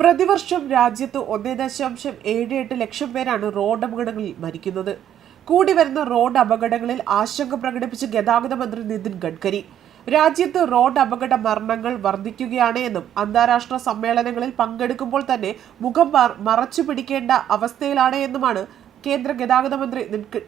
പ്രതിവർഷം രാജ്യത്ത് ഒന്നേ ദശാംശം ഏഴ് എട്ട് ലക്ഷം പേരാണ് റോഡ് അപകടങ്ങളിൽ മരിക്കുന്നത്. കൂടി വരുന്ന റോഡ് അപകടങ്ങളിൽ ആശങ്ക പ്രകടിപ്പിച്ച് ഗതാഗത മന്ത്രി നിതിൻ ഗഡ്കരി. രാജ്യത്ത് റോഡ് അപകട മരണങ്ങൾ വർദ്ധിക്കുകയാണ് എന്നും അന്താരാഷ്ട്ര സമ്മേളനങ്ങളിൽ പങ്കെടുക്കുമ്പോൾ തന്നെ മുഖം മറ- മറച്ചു പിടിക്കേണ്ട അവസ്ഥയിലാണ് എന്നുമാണ് കേന്ദ്ര ഗതാഗത മന്ത്രി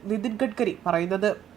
നിതിൻ ഗഡ്കരി പറയുന്നത്.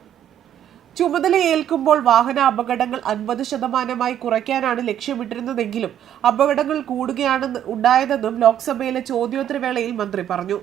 ചുമതലയേൽക്കുമ്പോൾ വാഹന അപകടങ്ങൾ അൻപത് ശതമാനമായി കുറയ്ക്കാനാണ് ലക്ഷ്യമിട്ടിരുന്നതെങ്കിലും അപകടങ്ങൾ കൂടുകയാണ് ഉണ്ടായതെന്നും ലോക്സഭയിലെ ചോദ്യോത്തരവേളയിൽ മന്ത്രി പറഞ്ഞു.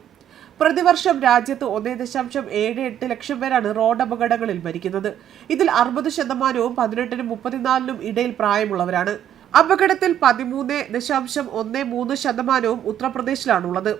പ്രതിവർഷം രാജ്യത്ത് ഒന്നേ ദശാംശം ഏഴ് എട്ട് ലക്ഷം പേരാണ് റോഡ് അപകടങ്ങളിൽ മരിക്കുന്നത്. ഇതിൽ അറുപത് ശതമാനവും പതിനെട്ടിനും മുപ്പത്തിനാലിനും ഇടയിൽ പ്രായമുള്ളവരാണ്. അപകടത്തിൽ പതിമൂന്ന് ദശാംശം ഒന്ന് മൂന്ന് ശതമാനവും ഉത്തർപ്രദേശിലാണുള്ളത്.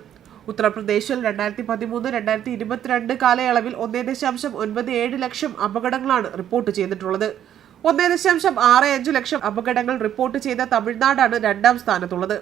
ഉത്തർപ്രദേശിൽ രണ്ടായിരത്തി പതിമൂന്ന് രണ്ടായിരത്തി ഇരുപത്തിരണ്ട് കാലയളവിൽ ഒന്നേ ദശാംശം ഒൻപത് ഏഴ് ലക്ഷം അപകടങ്ങളാണ് റിപ്പോർട്ട് ചെയ്തിട്ടുള്ളത്. ഒന്നേ ദശാംശം ആറ് അഞ്ച് ലക്ഷം അപകടങ്ങൾ റിപ്പോർട്ട് ചെയ്ത തമിഴ്നാടാണ് രണ്ടാം സ്ഥാനത്തുള്ളത്.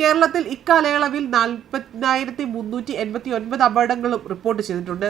കേരളത്തിൽ ഇക്കാലയളവിൽ നാൽപ്പതിനായിരത്തി മുന്നൂറ്റി എൺപത്തി ഒൻപത് അപകടങ്ങളും റിപ്പോർട്ട് ചെയ്തിട്ടുണ്ട്.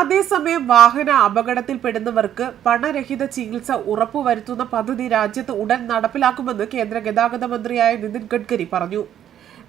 അതേസമയം വാഹന അപകടത്തിൽപ്പെടുന്നവർക്ക് പണരഹിത ചികിത്സ ഉറപ്പുവരുത്തുന്ന പദ്ധതി രാജ്യത്ത് ഉടൻ നടപ്പിലാക്കുമെന്ന് കേന്ദ്ര ഗതാഗത മന്ത്രിയായ നിതിൻ ഗഡ്കരി പറഞ്ഞു.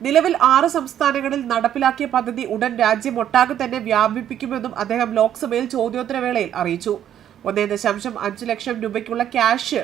നിലവിൽ ആറ് സംസ്ഥാനങ്ങളിൽ നടപ്പിലാക്കിയ പദ്ധതി ഉടൻ രാജ്യമൊട്ടാകെ തന്നെ വ്യാപിപ്പിക്കുമെന്നും അദ്ദേഹം ലോക്സഭയിൽ ചോദ്യോത്തരവേളയിൽ അറിയിച്ചു. ഒന്നേ ദശാംശം അഞ്ച് ലക്ഷം രൂപയ്ക്കുള്ള ക്യാഷ്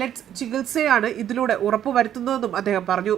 ലെറ്റ്സ് ചികിത്സയാണ് ഇതിലൂടെ ഉറപ്പുവരുത്തുന്നതെന്നും അദ്ദേഹം പറഞ്ഞു.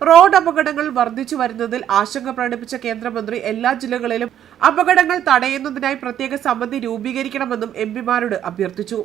റോഡ് അപകടങ്ങൾ വർദ്ധിച്ചു വരുന്നതിൽ ആശങ്ക പ്രകടിപ്പിച്ച കേന്ദ്രമന്ത്രി എല്ലാ ജില്ലകളിലും അപകടങ്ങൾ തടയുന്നതിനായി പ്രത്യേക സമിതി രൂപീകരിക്കണമെന്നും എം പിമാരോട് അഭ്യർത്ഥിച്ചു.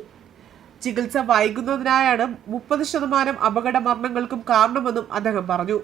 ചികിത്സ വൈകുന്നതിനായാണ് മുപ്പത് ശതമാനം അപകട മരണങ്ങൾക്കും കാരണമെന്നും അദ്ദേഹം പറഞ്ഞു.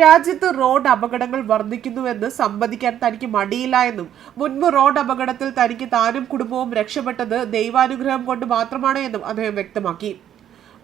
രാജ്യത്ത് റോഡ് അപകടങ്ങൾ വർദ്ധിക്കുന്നുവെന്ന് സമ്മതിക്കാൻ തനിക്ക് മടിയില്ല എന്നും മുൻപ് റോഡ് അപകടത്തിൽ തനിക്ക് താനും കുടുംബവും രക്ഷപ്പെട്ടത് ദൈവാനുഗ്രഹം കൊണ്ട് മാത്രമാണ് എന്നും അദ്ദേഹം വ്യക്തമാക്കി.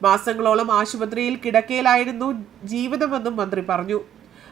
മാസങ്ങളോളം ആശുപത്രിയിൽ കിടക്കയിലായിരുന്നു ജീവിതമെന്നും മന്ത്രി പറഞ്ഞു.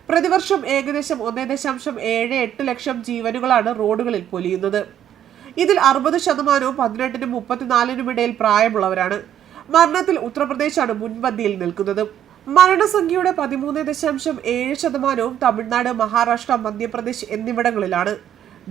പ്രതിവർഷം ഏകദേശം ഒന്നേ ദശാംശം ഏഴ് എട്ട് ലക്ഷം ജീവനുകളാണ് റോഡുകളിൽ പൊലിയുന്നത്. ഇതിൽ അറുപത് ശതമാനവും പതിനെട്ടിനും മുപ്പത്തിനാലിനും ഇടയിൽ പ്രായമുള്ളവരാണ്. മരണത്തിൽ ഉത്തർപ്രദേശാണ് മുൻപന്തിയിൽ നിൽക്കുന്നത്. മരണസംഖ്യയുടെ പതിമൂന്ന് ദശാംശം ഏഴ് ശതമാനവും തമിഴ്നാട് മഹാരാഷ്ട്ര മധ്യപ്രദേശ് എന്നിവിടങ്ങളിലാണ്.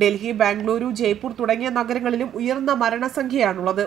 ഡൽഹി ബാംഗ്ലൂരു ജയ്പൂർ തുടങ്ങിയ നഗരങ്ങളിലും ഉയർന്ന മരണസംഖ്യയാണുള്ളത്.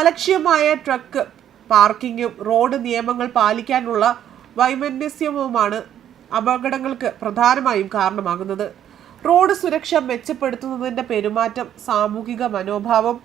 അലക്ഷ്യമായ ട്രക്ക് പാർക്കിങ്ങും റോഡ് നിയമങ്ങൾ പാലിക്കാനുള്ള വൈമനസ്യവുമാണ് അപകടങ്ങൾക്ക് പ്രധാനമായും കാരണമാകുന്നത്. റോഡ് സുരക്ഷ മെച്ചപ്പെടുത്തുന്നതിന്റെ പെരുമാറ്റം സാമൂഹിക മനോഭാവം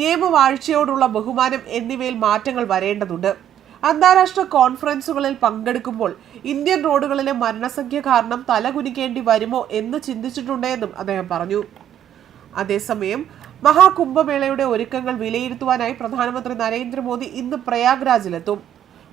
നിയമവാഴ്ചയോടുള്ള ബഹുമാനം എന്നിവയിൽ മാറ്റങ്ങൾ വരേണ്ടതുണ്ട്. അന്താരാഷ്ട്ര കോൺഫറൻസുകളിൽ പങ്കെടുക്കുമ്പോൾ ഇന്ത്യൻ റോഡുകളിലെ മരണസംഖ്യ കാരണം തലകുനിക്കേണ്ടി വരുമോ എന്ന് ചിന്തിച്ചിട്ടുണ്ടെന്നും അദ്ദേഹം പറഞ്ഞു. അതേസമയം മഹാകുംഭമേളയുടെ ഒരുക്കങ്ങൾ വിലയിരുത്തുവാനായി പ്രധാനമന്ത്രി നരേന്ദ്രമോദി ഇന്ന് പ്രയാഗ്രാജിലെത്തും.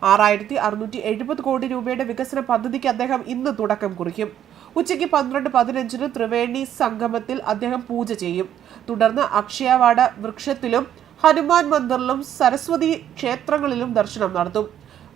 ആറായിരത്തി അറുന്നൂറ്റി എഴുപത് കോടി രൂപയുടെ വികസന പദ്ധതിക്ക് അദ്ദേഹം ഇന്ന് തുടക്കം കുറിക്കും. ഉച്ചയ്ക്ക് പന്ത്രണ്ട് പതിനഞ്ചിന് ത്രിവേണി സംഗമത്തിൽ അദ്ദേഹം പൂജ ചെയ്യും. തുടർന്ന് അക്ഷയവാട വൃക്ഷത്തിലും ഹനുമാൻ മന്ദിറിലും സരസ്വതി ക്ഷേത്രങ്ങളിലും ദർശനം നടത്തും.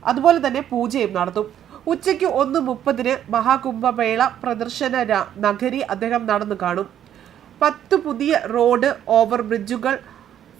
അതുപോലെ തന്നെ പൂജയും നടത്തും. ഉച്ചയ്ക്ക് ഒന്ന് മുപ്പതിന് മഹാകുംഭമേള പ്രദർശന നഗരി അദ്ദേഹം നടന്നു കാണും. പത്ത് പുതിയ റോഡ് ഓവർ ബ്രിഡ്ജുകൾ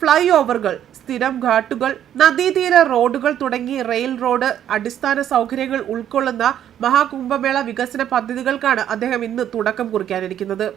ഫ്ലൈ ഓവറുകൾ സ്ഥിരം ഘാട്ടുകൾ നദീതീര റോഡുകൾ തുടങ്ങി റെയിൽ റോഡ് അടിസ്ഥാന സൗകര്യങ്ങൾ ഉൾക്കൊള്ളുന്ന മഹാകുംഭമേള വികസന പദ്ധതികൾക്കാണ് അദ്ദേഹം ഇന്ന് തുടക്കം കുറിക്കാനിരിക്കുന്നത്.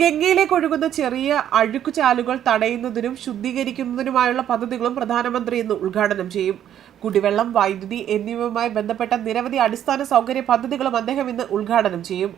ഗംഗയിലേക്ക് ഒഴുകുന്ന ചെറിയ അഴുക്കുചാലുകൾ തടയുന്നതിനും ശുദ്ധീകരിക്കുന്നതിനുമായുള്ള പദ്ധതികളും പ്രധാനമന്ത്രി ഇന്ന് ഉദ്ഘാടനം ചെയ്യും. കുടിവെള്ളം വൈദ്യുതി എന്നിവയുമായി ബന്ധപ്പെട്ട നിരവധി അടിസ്ഥാന സൗകര്യ പദ്ധതികളും അദ്ദേഹം ഇന്ന് ഉദ്ഘാടനം ചെയ്യും.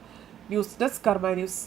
News desk Karma news.